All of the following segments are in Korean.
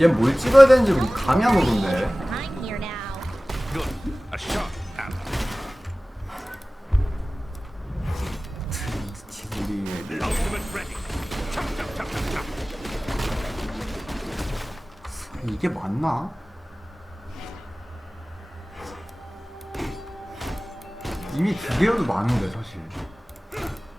얘뭘 찍어야 되는지 감이 안 오던데. 우리. 이게 맞나? 이미 두 개여도 많은데 사실.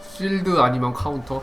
실드 아니면 카운터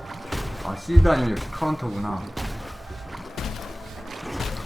아 실드 아니면 역시 카운터구나.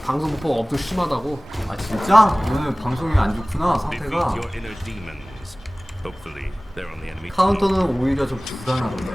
방송 부포가 엄청 심하다고 아 진짜? 오늘 방송이 안 좋구나 상태가. your inner demons. Hopefully, they're on the enemy. 카운터는 오히려 좀 불안하던데.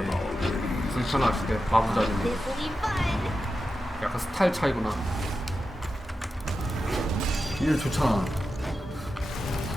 불편하시대 마부자님 This'll be fun. 약간 스타일 차이구나 이게 좋잖아.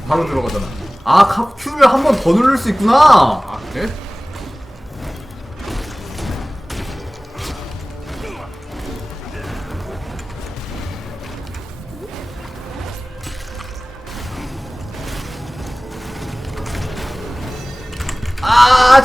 바로 들어가잖아. 아 카- Q를 한 번 더 누를 수 있구나. 아 그래?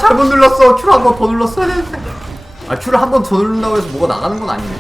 잘못 눌렀어. Q를 한 번 더 눌렀어야 되는데. 아 Q를 한 번 더 누른다고 해서 뭐가 나가는 건 아니네.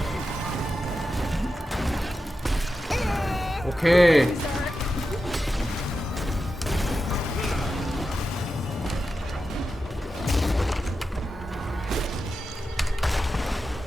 오케이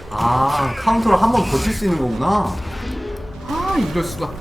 아 카운터를 한 번 더 칠 수 있는 거구나. 아 이럴 수가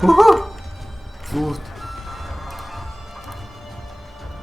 굿.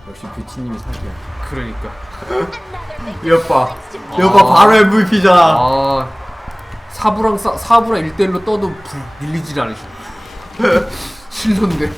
역시 뷰티님이 사기야. 그러니까 이것 봐. 이것 봐 바로 MVP잖아. 아 사부랑 사, 사부랑 1대1로 떠도 불, 밀리질 않으셔 실론데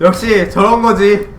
역시 저런 거지.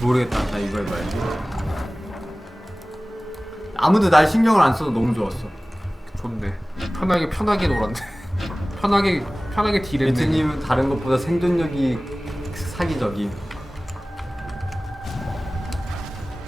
모르겠다. 나 이거 해봐야지. 아무도 날 신경을 안 써도 너무 좋았어. 좋네 편하게 편하게 놀았네 편하게 편하게 딜했네 뷰티님은 다른 것보다 생존력이 사기적인.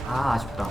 아 아쉽다.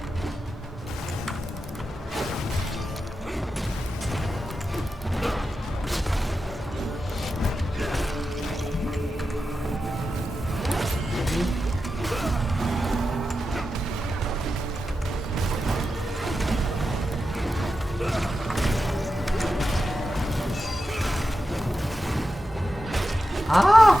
아!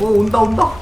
오 온다 온다.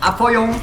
아퍼용.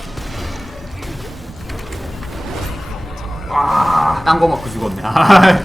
와, 딴거 맞고 죽었네. 아이.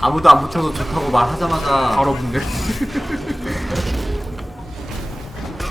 아무도 안 붙여서 좋다고 말하자마자 바로 붙네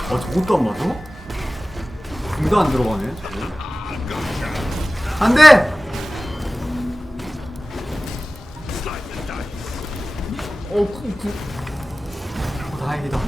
어 저것도 안 맞아? 궁도 안 들어가네. 안 돼! 어 구, 구. 어, 다행이다.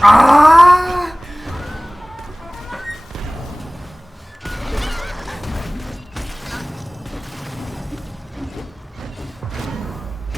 아!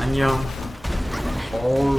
안녕. 어우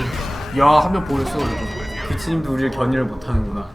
야 한 명 보냈어 그래도 비치님도 우리를 견인을 못하는구나.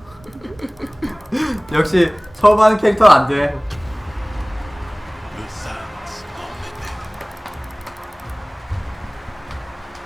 역시 처음 하는 캐릭터는 안 돼.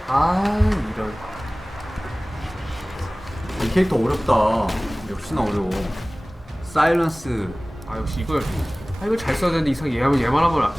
아 이런 이 캐릭터 어렵다. 역시나 어려워. 사일런스. 아 역시 이걸 아 이걸 잘 써야 되는데 이상 얘만 얘만 하면 안-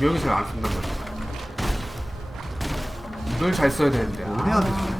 유명이 잘 안 쓴단 말이야 이걸 잘 써야 되는데 뭘 아, 해야 되지?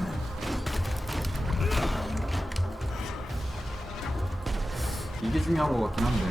이게 중요한 것 같긴 한데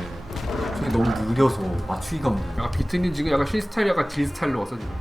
저게 너무 느려서 맞추기가 힘들어. 약간 비트님 지금 약간 실 스타일이 약간 딜 스타일로 왔어 지금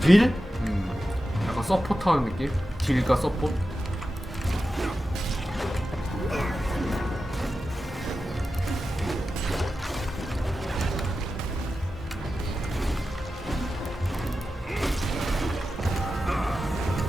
딜? 음 약간 서포터 하는 느낌? 딜과 서포트?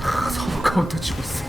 아, 서브 카운터 치고 있어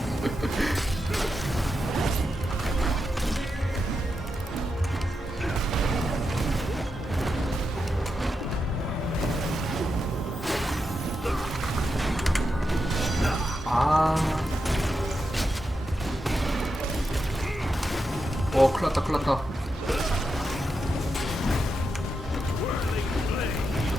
났다 큰일 났다.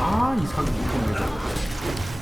아 이상이 무섭네.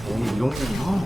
오 이런 거구나.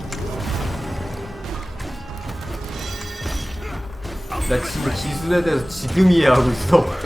나 지금 기술에 대해서 지금 이해하고 있어.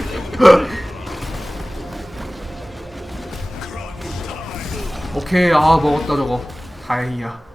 오케이 아 먹었다 저거. 다행이야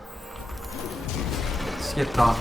미치겠다.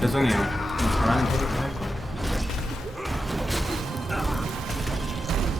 죄송해요. 좀 잘하는 캐릭터 할 거야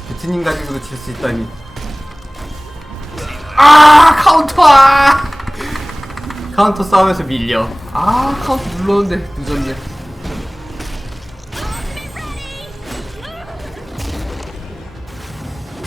베트님 가격으로 질수 있다니. 아 카운터! 아, 카운터 싸움에서 밀려. 아 카운터 눌렀는데 늦었네.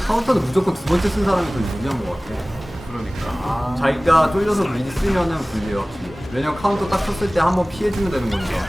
카운터는 무조건 두 번째 쓴 사람이 더 유리한 것 같아. 그러니까. 아 자기가 쫄려서 미리 쓰면은 불리해요 확실히 왜냐면 카운터 딱 쳤을 때 한 번 피해주면 되는 거니까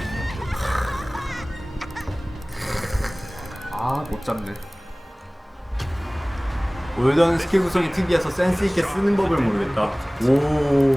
아, 못 잡네. 올던 스킬 구성이 특이해서 센스 있게 쓰는 법을 모르겠다 오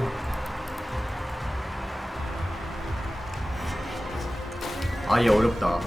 아 얘 어렵다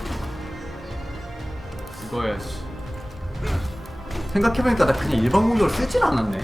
이거 해야지. 생각해보니까 나 그냥 일반 공격을 쓰질 않았네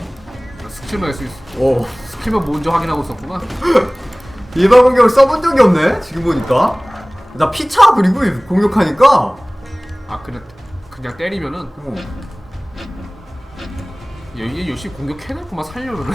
스킬만 할수 있어. 오 스킬만 먼저 확인하고 있었구나. 일반 공격을 써본 적이 없네 지금 보니까 나 피차 그리고 공격하니까 아, 그냥, 그냥 때리면은, 어. 얘, 얘 열심히 공격해냈구만, 살려면은.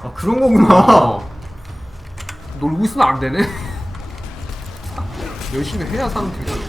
아 그런 거구나 어. 놀고 있으면 안 되네. 열심히 해야 사는 되잖아.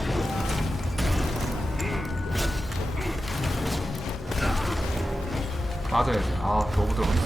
맞아야지. 아, 너무 들어갔어.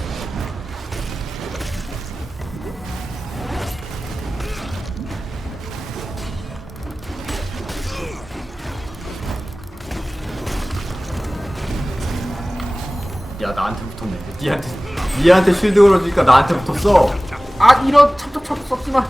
붙었네 니한테 니한테 쉴드 걸어주니까 나한테 붙었어 아, 이런 찹찹찹 썩지 마.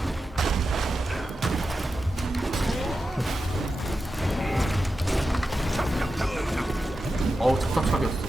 어우, 찹찹찹이었어.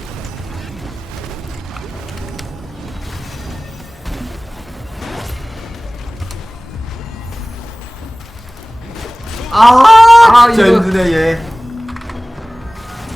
아, 아, 진짜 이거- 힘드네 얘.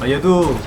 아 얘도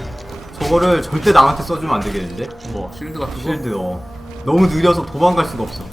저거를 절대 남한테 써주면 안 되겠는데? 뭐, 실드 같은 거? 쉴드 어. 너무 느려서 도망갈 수가 없어.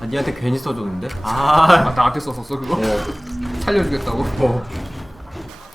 아 니한테 괜히 써줬는데? 아, 아, 나한테 썼었어, 그거? 어, 살려주겠다고? 어.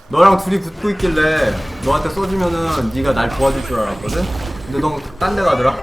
너랑 둘이 붙고 있길래 너한테 써주면은 네가 날 도와줄 줄 알았거든? 근데 너딴데 가더라?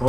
어?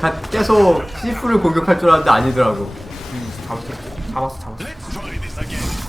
가, 계속 시프를 공격할 줄 알았는데 아니더라고. 음, 잡았어, 잡았어, 잡았어.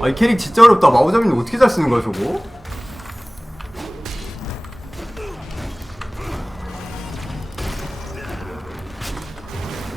아 이 캐릭 진짜 어렵다. 마우자민이 어떻게 잘 쓰는 거야 저거?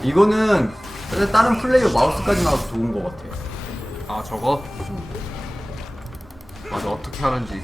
이거는 다른 플레이어 마우스까지 나와서 좋은 것 같아. 아, 저거? 맞아, 어떻게 하는지.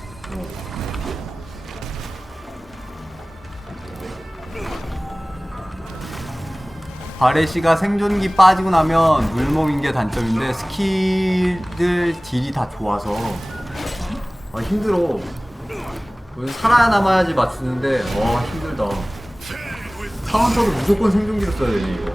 바레시가 생존기 빠지고 나면 물몸인 게 단점인데 스킬들 딜이 다 좋아서 아 힘들어. 살아남아야지 맞추는데 와 힘들다. 카운터도 무조건 생존기로 써야 되네 이거.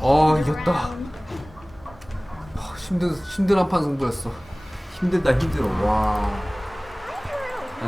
어, 이겼다. 아, 힘든, 힘든 한판 승부였어. 힘들다 힘들어 와나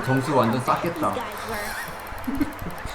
점수 완전 쌌겠다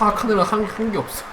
파악하느라 한, 한게 없어.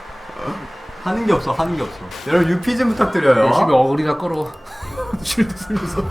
하는 게 없어 하는 게 없어 여러분 유피 좀 부탁드려요 열심히 어글이나 끌어. 실드 쓰면서.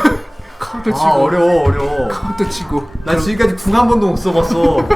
카운터 치고. 아 어려워 어려워 카운터 치고. 나 지금까지 궁 한 번도 못 써봤어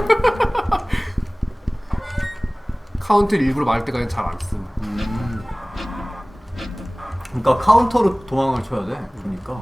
카운터 일부러 말 때까지 잘 안 쓴. 그러니까 카운터로 도망을 쳐야 돼 그러니까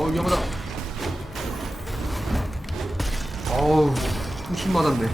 어 위험하다. 어우, 퉁신 맞았네.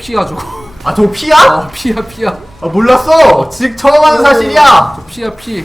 피야 저거. 아 저거 피야? 어 피야 피야. 아 몰랐어 지금 처음 하는 사실이야 저 피야 피.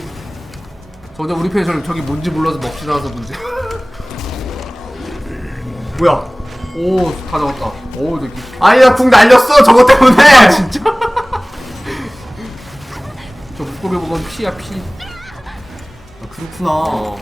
저 근데 우리 편에 저 저기 뭔지 몰라서 먹지도 않아서 문제. 뭐야 오, 다 잡았다. 오, 저기. 아니 나 궁 날렸어 저거 때문에 아, 진짜? 저 물고기 먹으면 피야 피. 아, 그렇구나 어.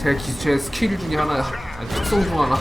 제 기수 제 스킬 중에 하나야. 아니, 특성 중 하나.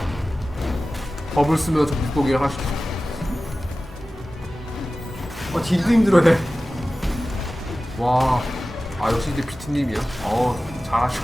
법을 쓰면 저 물고기를 하나씩. 어 딜도 힘들어해 와. 아 역시 이제 비트님이야. 어 잘하셔.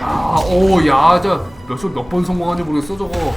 야, 오, 야, 저몇몇 번 성공한지 모르겠어 저거.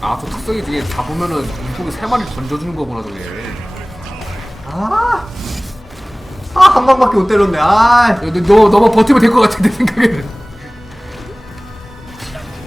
아, 저 특성이 되게 잡으면은 물고기 세 마리 던져주는 거구나 저게. 아, 아, 한 방밖에 못 때렸네. 아, 야, 너, 너 너만 버티면 될것내 생각에는.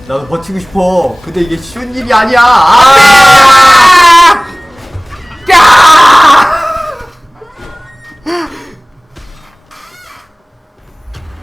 나도 버티고 싶어. 근데 이게 쉬운 일이 아니야. 아!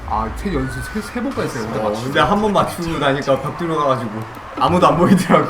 아, 세 연습 세, 세 번까지 했어요. 어. 근데 한 번 맞추고 나니까 벽 뒤로 가가지고 아무도 안 보이더라고.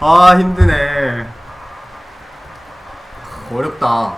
아, 힘드네. 어렵다.